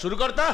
শুরু করতা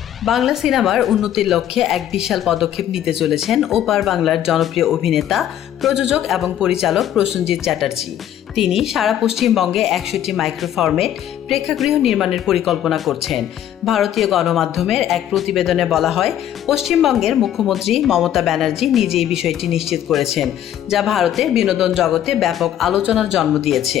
বাংলা সিনেমার উন্নতির লক্ষ্যে এক বিশাল পদক্ষেপ নিতে চলেছেন ওপার বাংলার জনপ্রিয় অভিনেতা, প্রযোজক এবং পরিচালক প্রসেনজিৎ চ্যাটার্জি। তিনি সারা পশ্চিমবঙ্গে একশোটি মাইক্রো ফরমেট প্রেক্ষাগৃহ নির্মাণের পরিকল্পনা করছেন। ভারতীয় গণমাধ্যমের এক প্রতিবেদনে বলা হয়, পশ্চিমবঙ্গের মুখ্যমন্ত্রী মমতা ব্যানার্জি নিজেই বিষয়টি নিশ্চিত করেছেন, যা ভারতের বিনোদন জগতে ব্যাপক আলোচনার জন্ম দিয়েছে।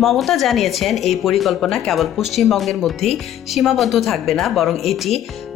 মমতা জানিয়েছেন, এই পরিকল্পনা কেবল পশ্চিমবঙ্গের মধ্যেই সীমাবদ্ধ থাকবে না, বরং এটি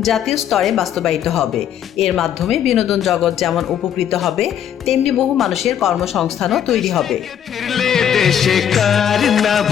জাতীয় স্তরে বাস্তবায়িত হবে। এর মাধ্যমে বিনোদন জগৎ যেমন উপকৃত হবে, তেমনি বহু মানুষের কর্মসংস্থানও তৈরি হবে।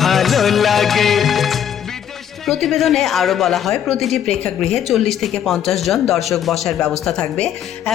ভালো লাগে? প্রতিবেদনে আরও বলা হয়, প্রতিটি প্রেক্ষাগৃহে চল্লিশ থেকে পঞ্চাশ জন দর্শক বসার ব্যবস্থা থাকবে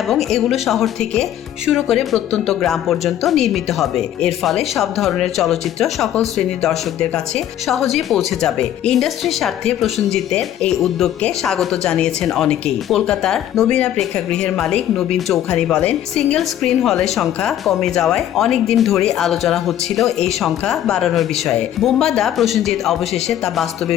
এবং এগুলো শহর থেকে শুরু করে প্রত্যন্ত গ্রাম পর্যন্ত নির্মিত হবে। এর ফলে সব ধরনের চলচ্চিত্র সকল শ্রেণির দর্শকদের কাছে সহজেই পৌঁছে যাবে। ইন্ডাস্ট্রির স্বার্থে প্রসেনজিতের এই উদ্যোগকে স্বাগত জানিয়েছেন অনেকেই। কলকাতার নবীনা প্রেক্ষাগৃহের মালিক নবীন চৌখানি বলেন, সিঙ্গেল স্ক্রিন হলের সংখ্যা কমে যাওয়ায় অনেক দিন ধরে আলোচনা হচ্ছিল এই সংখ্যা বাড়ানোর বিষয়ে। বোম্বাদা প্রসেনজিৎ অবশেষে তা বাস্তবে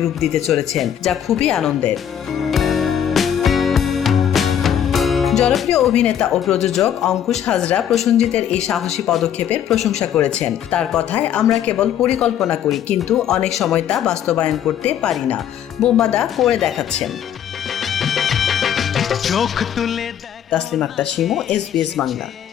রূপ দিতে চলেছেন যা খুবই আনন্দের। জনপ্রিয় অভিনেতা ও প্রযোজক অঙ্কুশ হাজরা প্রসেনজিতের এই সাহসী পদক্ষেপের প্রশংসা করেছেন। তার কথায় আমরা কেবল পরিকল্পনা করি কিন্তু অনেক সময় তা বাস্তবায়ন করতে পারি না। বোম্বাদা করে দেখাচ্ছেন। তাসলিম আক্তার শিমু এসবিএস বাংলা।